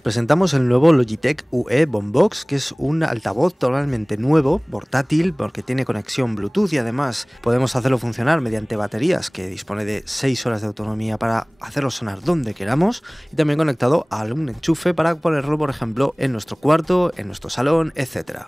Os presentamos el nuevo Logitech UE Boombox, que es un altavoz totalmente nuevo, portátil, porque tiene conexión Bluetooth y además podemos hacerlo funcionar mediante baterías, que dispone de 6 horas de autonomía para hacerlo sonar donde queramos, y también conectado a algún enchufe para ponerlo, por ejemplo, en nuestro cuarto, en nuestro salón, etc.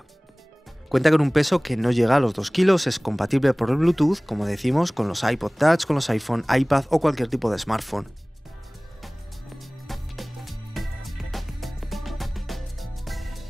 Cuenta con un peso que no llega a los 2 kilos, es compatible por Bluetooth, como decimos, con los iPod Touch, con los iPhone, iPad o cualquier tipo de smartphone.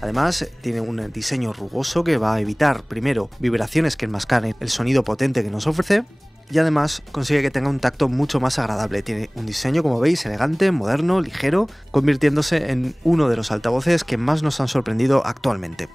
Además, tiene un diseño rugoso que va a evitar, primero, vibraciones que enmascaren el sonido potente que nos ofrece, y además consigue que tenga un tacto mucho más agradable. Tiene un diseño, como veis, elegante, moderno, ligero, convirtiéndose en uno de los altavoces que más nos han sorprendido actualmente.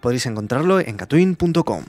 Podéis encontrarlo en catwin.com.